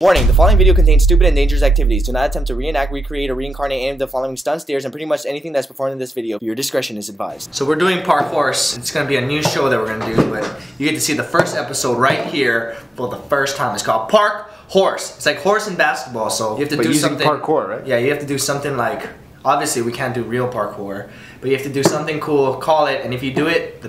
Warning, the following video contains stupid and dangerous activities. Do not attempt to reenact, recreate, or reincarnate any of the following stunts, dares, and pretty much anything that's performed in this video. Your discretion is advised. So we're doing parkour. It's gonna be a new show that we're gonna do, but you get to see the first episode right here for the first time. It's called Park Horse. It's like horse and basketball, so you have to But do using something. parkour, right? Yeah, you have to do something like, obviously we can't do real parkour, but you have to do something cool, call it, and if you do it, the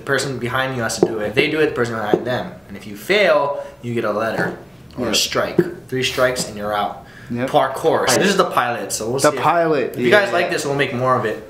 person behind you has to do it. If they do it, the person behind them. And if you fail, you get a letter or a strike. Three strikes and you're out. Yep. Parkour. This is the pilot, so we'll The see. if- pilot. If you guys like this, we'll make more of it.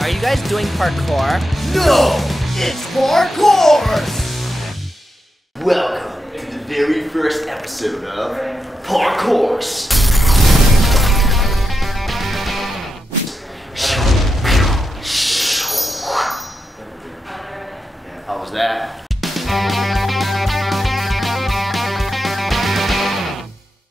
Are you guys doing parkour? No! It's parkour! Welcome to the very first episode of Parkourse.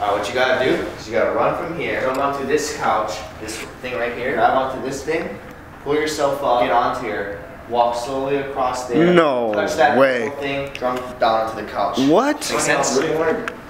Alright, what you gotta do is you gotta run from here, come onto this couch, this thing right here, grab onto this thing, pull yourself up, get onto here, walk slowly across there, No touch that way. little thing, jump down onto the couch. What? Make sense?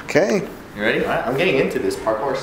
Okay. You ready? Alright, I'm getting into this parkour.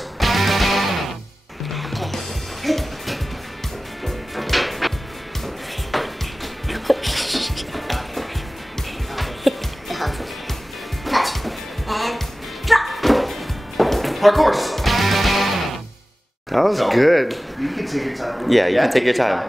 That was No. good. You can take your time. Yeah, you can take your time.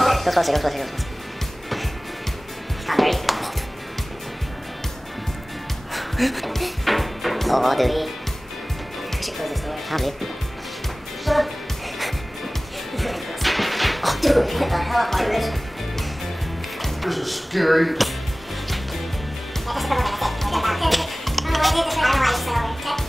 Okay, go closer, go closer, go closer. Come, ready? oh, dude. I should close this door. Come, dude. Oh, dude, what the hell are this? This is scary.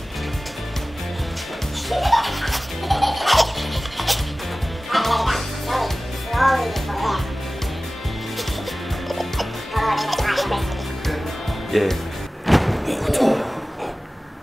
Yeah.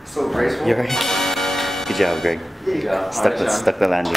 So graceful. You're right. Good job, Greg. There you go. Stuck the, stuck the landing.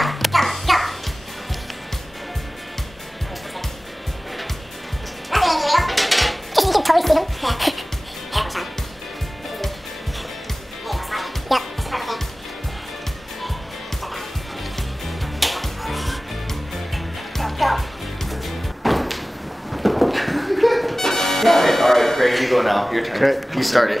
Alright, Greg, you go now. Your turn. Okay. You start it.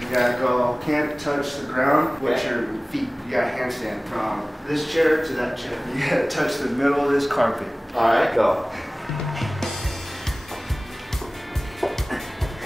You gotta go, can't touch the ground with Okay. your feet. You gotta handstand from this chair to that chair. You gotta touch the middle of this carpet. Alright, go.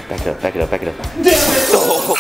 Back it up, back it up, back it up.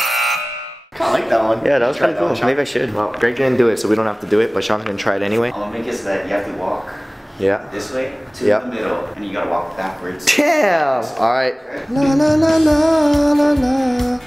I like that one. Yeah, that was Try pretty cool. Maybe I should. Well, Greg didn't do it, so we don't have to do it, but Sean's gonna try it anyway. I'll make it so that you have to walk Yeah. this way to Yep. the middle, and you gotta walk backwards. Damn! Alright. La la la la la la.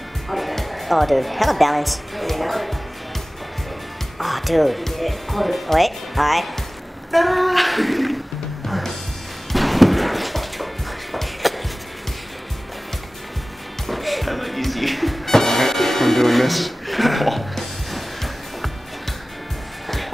Oh, dude, hella balance. Oh, dude. Wait, alright. I'm not used to you. I'm doing this.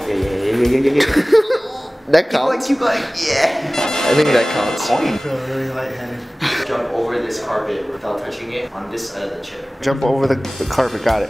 Yeah, yeah, yeah, yeah, yeah, yeah. That counts? Keep going. Yeah. I think that counts. I feel really lightheaded. Jump over this carpet without touching it on this side of the chair. Jump over the, the carpet. Got it.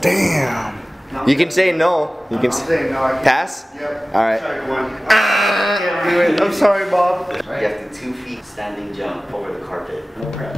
Damn. You can say no. You can I'm say no, I can't. pass. Yep. Alright. Try one. Ah! Can't do it. I'm sorry, Bob. You have to two feet standing jump over the carpet. No prep.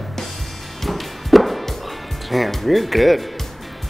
Damn, you're good.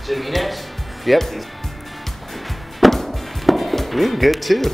So me next? Yep. You're good too.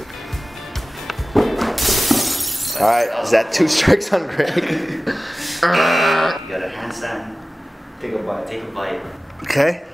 Alright, is that two strikes on Greg? You gotta handstand. Take a bite. Take a bite. Okay.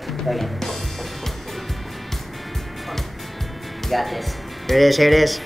You got this. Here it is, here it is.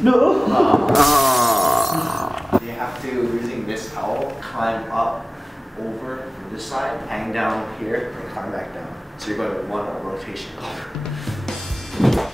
No! Oh. Ah. You have to, using this towel, climb up over from this side, hang down here, and climb back down. So you're going to one rotation. Too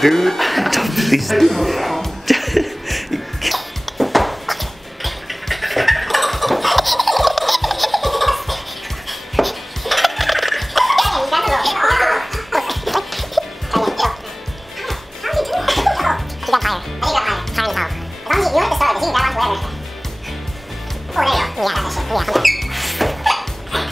dude.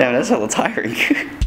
Damn, that's a little tiring.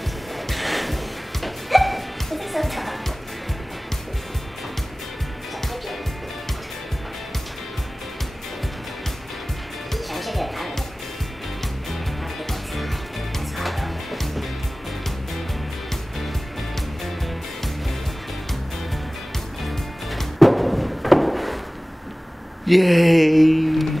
Yay! You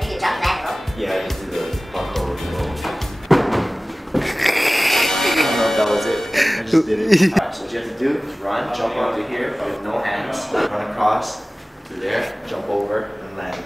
can jump that rope. Yeah, I just did the parkour roll. I don't know if that was it. I just did it. Alright, so what you have to do is run, jump onto here with no hands, run across to there, jump over, and land.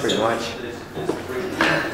Pretty much.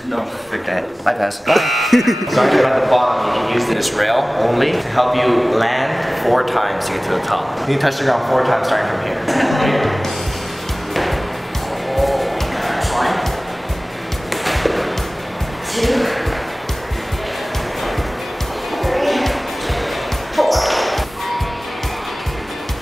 No, frick that. Bypass. Starting at the bottom, you can use this rail only to help you land four times to get to the top. You need to touch the ground four times starting from here.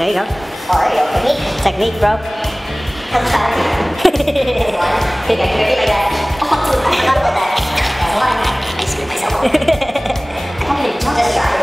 There you go. Oh, there. Technique. Technique, bro. Come on. Pick up your feet like that. Oh, I forgot about that. One. I screwed myself up. I can't even jump this shot.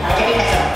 I'm getting myself.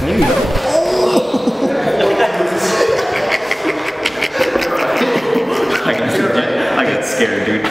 There you go. I I got scared, dude.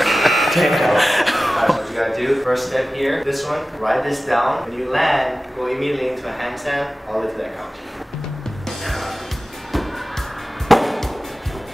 Alright, what you gotta do, first step here, this one, write this down. When you land, go immediately into a handstand all the way to that couch.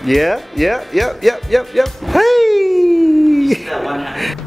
Yeah, yeah, yep, yep, yep, yep. Hey! That one hand.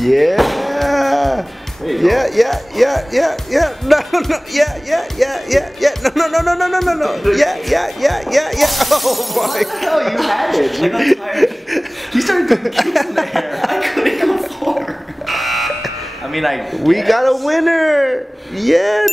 Yeah. Yeah, yeah, yeah, yeah, yeah. No, no, yeah, yeah, yeah, yeah, yeah. No, no, no, no, no, no, no, no. Yeah, yeah, yeah, yeah, yeah. Oh my God. you had it. I got tired. He started doing kicks in the air. I couldn't go forward. I mean, I. We got a winner. Yeah.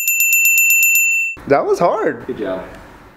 That was hard. Good job.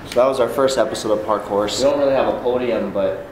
So that was our first episode of Parkourse. We don't really have a podium, but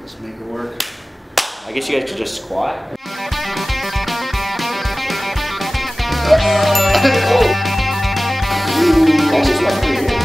let's make it work. I guess you guys could just squat.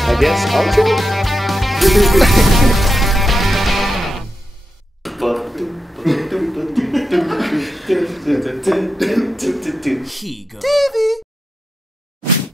I guess outro.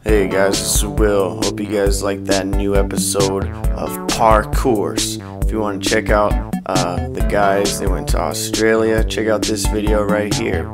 Hey guys, this is Will. Hope you guys like that new episode of Parkourse. If you want to check out uh, the guys, they went to Australia. Check out this video right here.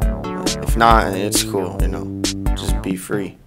If not, it's cool. You know, just be free.